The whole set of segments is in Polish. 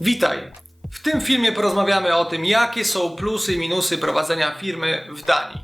Witaj! W tym filmie porozmawiamy o tym, jakie są plusy i minusy prowadzenia firmy w Danii.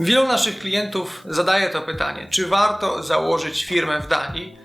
Wielu naszych klientów zadaje to pytanie, czy warto założyć firmę w Danii?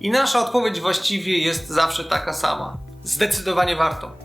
I nasza odpowiedź właściwie jest zawsze taka sama. Zdecydowanie warto.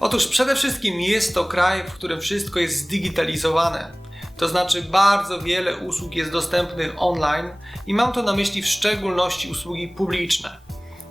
Otóż przede wszystkim jest to kraj, w którym wszystko jest zdigitalizowane. To znaczy bardzo wiele usług jest dostępnych online i mam to na myśli w szczególności usługi publiczne.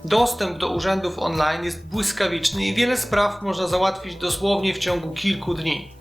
Dostęp do urzędów online jest błyskawiczny i wiele spraw można załatwić dosłownie w ciągu kilku dni.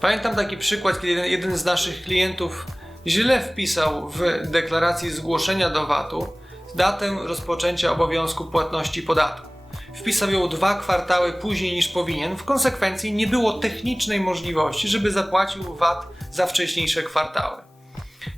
Pamiętam taki przykład, kiedy jeden, z naszych klientów źle wpisał w deklaracji zgłoszenia do VAT-u datę rozpoczęcia obowiązku płatności podatku. Wpisał ją dwa kwartały później niż powinien, w konsekwencji nie było technicznej możliwości, żeby zapłacił VAT za wcześniejsze kwartały.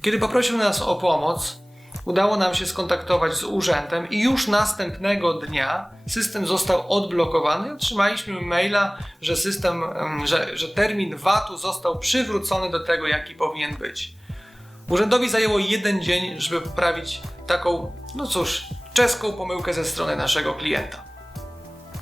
Kiedy poprosił nas o pomoc, udało nam się skontaktować z urzędem i już następnego dnia system został odblokowany otrzymaliśmy maila, że system, em, że, że termin VAT-u został przywrócony do tego, jaki powinien być. Urzędowi zajęło jeden dzień, żeby poprawić taką, no cóż, czeską pomyłkę ze strony naszego klienta.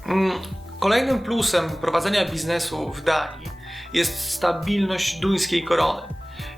Mm, Kolejnym plusem prowadzenia biznesu w Danii jest stabilność duńskiej korony.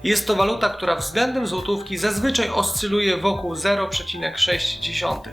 Jest to waluta, która względem złotówki zazwyczaj oscyluje wokół 0,6.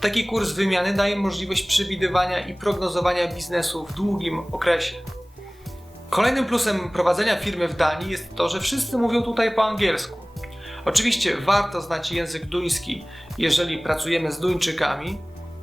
Taki kurs wymiany daje możliwość przewidywania i prognozowania biznesu w długim okresie. Kolejnym plusem prowadzenia firmy w Danii jest to, że wszyscy mówią tutaj po angielsku. Oczywiście warto znać język duński, jeżeli pracujemy z Duńczykami,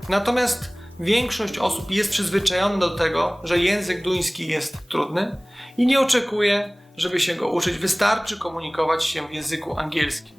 natomiast większość osób jest przyzwyczajona do tego, że język duński jest trudny i nie oczekuje, żeby się go uczyć, wystarczy komunikować się w języku angielskim.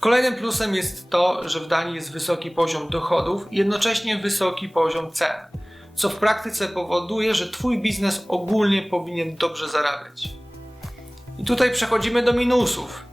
Kolejnym plusem jest to, że w Danii jest wysoki poziom dochodów i jednocześnie wysoki poziom cen, co w praktyce powoduje, że Twój biznes ogólnie powinien dobrze zarabiać. I tutaj przechodzimy do minusów.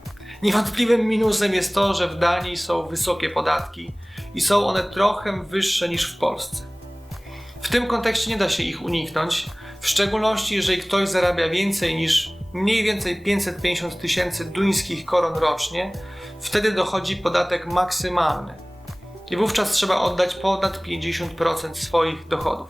Niewątpliwym minusem jest to, że w Danii są wysokie podatki i są one trochę wyższe niż w Polsce. W tym kontekście nie da się ich uniknąć, w szczególności jeżeli ktoś zarabia więcej niż mniej więcej 550 tysięcy duńskich koron rocznie, wtedy dochodzi podatek maksymalny. I wówczas trzeba oddać ponad 50% swoich dochodów.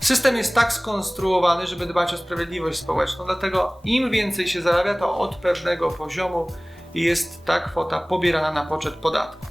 System jest tak skonstruowany, żeby dbać o sprawiedliwość społeczną, dlatego im więcej się zarabia, to od pewnego poziomu jest ta kwota pobierana na poczet podatku.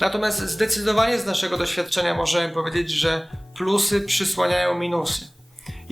Natomiast zdecydowanie z naszego doświadczenia możemy powiedzieć, że plusy przysłaniają minusy.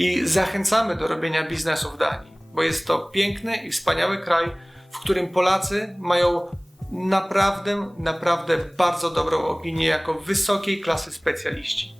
I zachęcamy do robienia biznesu w Danii, bo jest to piękny i wspaniały kraj, w którym Polacy mają naprawdę, naprawdę bardzo dobrą opinię jako wysokiej klasy specjaliści.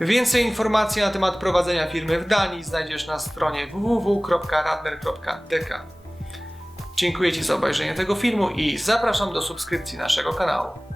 Więcej informacji na temat prowadzenia firmy w Danii znajdziesz na stronie www.radner.dk. Dziękuję Ci za obejrzenie tego filmu i zapraszam do subskrypcji naszego kanału.